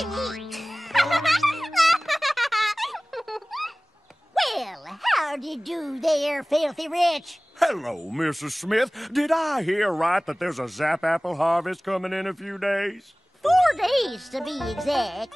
well, how did you do there, filthy rich? Hello, Mrs. Smith. Did I hear right that there's a Zap Apple harvest coming in a few days? Four days, to be exact.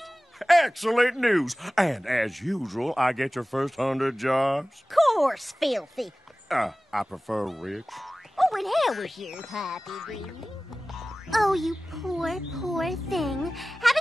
Excellent news. And as usual, I get your first hundred jobs. Course, filthy. Uh, I prefer rich. Oh, and how was your happy dear? Oh, you poor, poor thing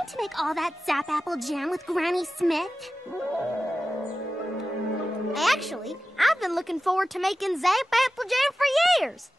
to make all that Zap Apple jam with Granny Smith? Actually, I've been looking forward to making Zap Apple jam for years.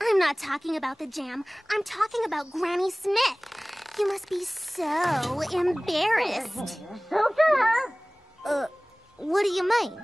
I'm not talking about the jam. I'm talking about Granny Smith. You must be so embarrassed. Uh, what do you mean?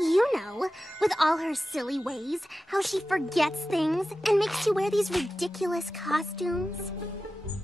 You know, with all her silly ways, how she forgets things and makes you wear these ridiculous costumes.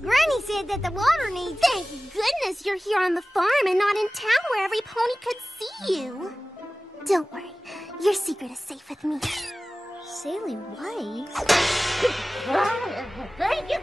Granny said that the water needs. Thank goodness you're here on the farm and not in town where every pony could see you. Don't worry, your secret is safe with me. Sally White? Thank you,